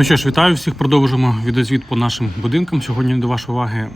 Ну що ж, вітаю всіх. Продовжимо відеозвіт по нашим будинкам. Сьогодні до вашої уваги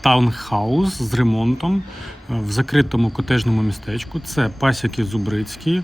таунхаус з ремонтом е, в закритому котежному містечку. Це пасіки Зубрицькі,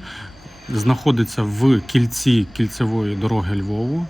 знаходиться в кільці кільцевої дороги Львову.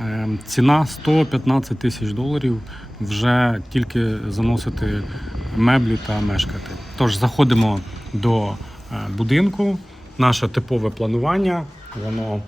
Е, Ціна 115 тисяч доларів. Вже тільки заносити меблі та мешкати. Тож заходимо до е, будинку. Наше типове планування. Воно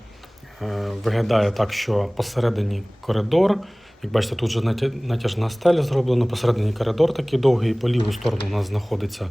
виглядає так, що посередині коридор. Як бачите, тут же натяжна стеля зроблена. Посередині коридор такий довгий. По ліву сторону у нас знаходиться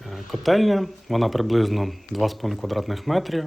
е, котельня. Вона приблизно 2,5 квадратних метрів.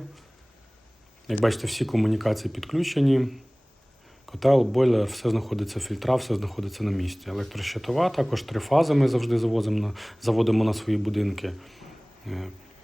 Як бачите, всі комунікації підключені. Котел, бойлер, все знаходиться, фільтра, все знаходиться на місці. Електрощитова, також три фази ми завжди завозимо заводимо на свої будинки. Е,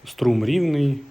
Струм рівний.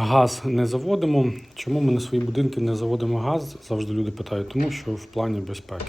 Газ не заводимо. Чому ми на свої будинки не заводимо газ? Завжди люди питають, тому що в плані безпеки.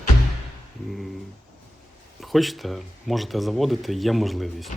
Хочете, можете заводити, є можливість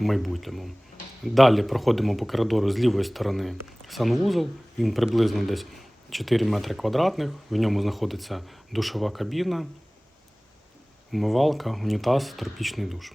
в майбутньому. Далі проходимо по коридору з лівої сторони санвузол. Він приблизно десь 4 метри квадратних. В ньому знаходиться душова кабіна, умивалка, унітаз, тропічний душ.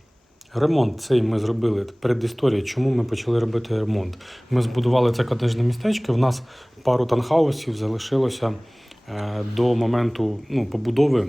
Ремонт цей ми зробили передісторія. Чому ми почали робити ремонт? Ми збудували це котежне містечко. В нас пару танхаусів залишилося е, до моменту ну, побудови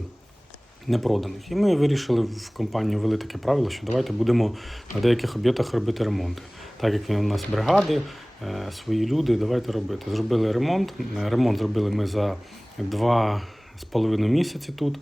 непроданих. І ми вирішили в компанії ввели таке правило, що давайте будемо на деяких об'єктах робити ремонти. Так як у нас бригади, е, свої люди, давайте робити. Зробили ремонт. Е, Ремонт зробили ми за два з половиною місяці тут.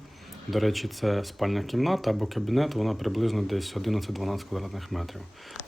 До речі, це спальня кімната або кабінет, вона приблизно десь 11-12 квадратних метрів.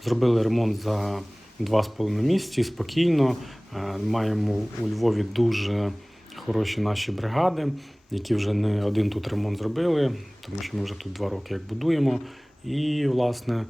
Зробили ремонт за 2,5 місяці спокійно. Е, Маємо у Львові дуже хороші наші бригади, які вже не один тут ремонт зробили, тому що ми вже тут два роки як будуємо. І, власне,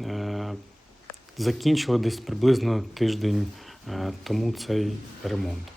е, закінчили десь приблизно тиждень е, тому цей ремонт.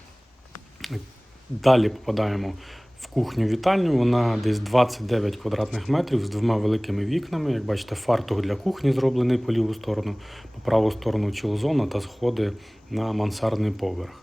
Далі попадаємо в кухню вітальню. Вона десь 29 квадратних метрів з двома великими вікнами. Як бачите, фартух для кухні зроблений по ліву сторону, по праву сторону чилозона та сходи на мансардний поверх.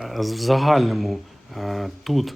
Е, В загальному е, тут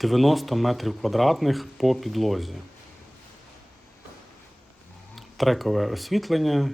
90 метрів квадратних по підлозі. Трекове освітлення.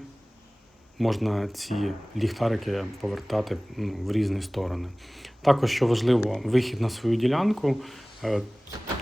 Можна ці ліхтарики повертати ну, в різні сторони. Також, що важливо, вихід на свою ділянку. Е,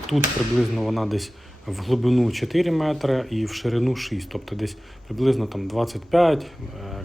Тут приблизно вона десь в глибину 4 метри і в ширину 6, тобто десь приблизно там 25 е,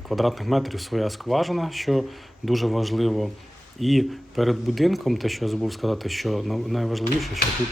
квадратних метрів своя скважина, що дуже важливо. І перед будинком, те, що я забув сказати, що найважливіше, що тут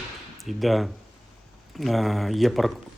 йде е, є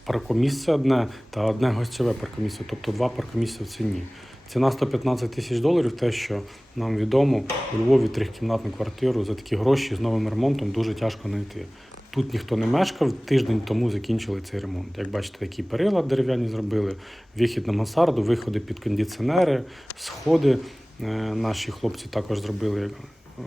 паркомісце одне та одне гостьове паркомісце, тобто два паркомісця в ціні. Ціна 115 тисяч доларів, те, що нам відомо, у Львові трьохкімнатну квартиру за такі гроші з новим ремонтом дуже тяжко знайти. Тут ніхто не мешкав, тиждень тому закінчили цей ремонт. Як бачите, такі перила дерев'яні зробили, вихід на мансарду, виходи під кондиціонери, сходи. Е, Наші хлопці також зробили е,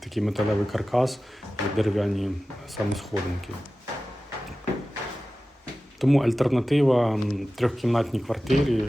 такий металевий каркас і дерев'яні саме сходинки. Тому альтернатива трьохкімнатній квартирі,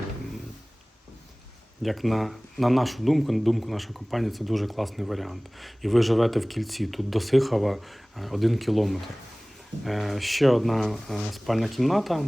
як на, на нашу думку, на думку нашої компанії, це дуже класний варіант. І ви живете в кільці, тут до Сихова е, один кілометр. Е, Ще одна е, спальна кімната,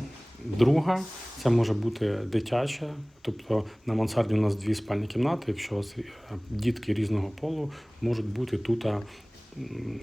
друга, це може бути дитяча. Тобто на мансарді у нас дві спальні кімнати. Якщо у вас дітки різного полу, можуть бути тут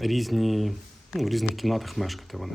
різні, ну, в різних кімнатах мешкати вони.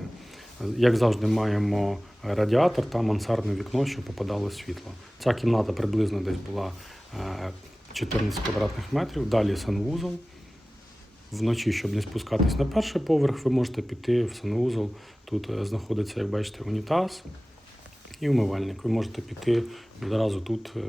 Як завжди, маємо радіатор та мансардне вікно, щоб попадало світло. Ця кімната приблизно десь була е, 14 квадратних метрів. Далі санвузол. Вночі, щоб не спускатись на перший поверх, ви можете піти в санвузол. Тут е, знаходиться, як бачите, унітаз і умивальник. Ви можете піти відразу тут е,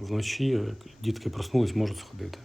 вночі. е, Дітки проснулись, можуть сходити.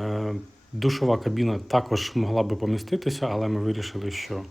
Е, Душова кабіна також могла би поміститися, але ми вирішили, що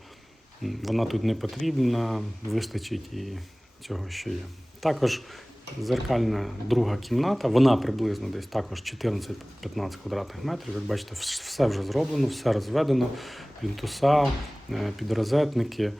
вона тут не потрібна, вистачить і цього, що є. Також зеркальна друга кімната, вона приблизно десь також 14-15 квадратних метрів. Як бачите, все вже зроблено, все розведено, плінтуса, е, підрозетники, е,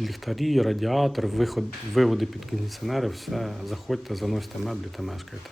ліхтарі, радіатор, виход, виводи під кондиціонери, все, заходьте, заносите меблі та мешкайте.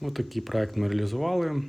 Ось такий проект ми реалізували,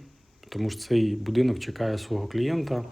тому що цей будинок чекає свого клієнта,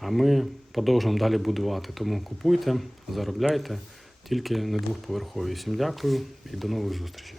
а ми продовжуємо далі будувати. Тому купуйте, заробляйте, тільки не двохповерхові. Всім дякую і до нових зустрічей.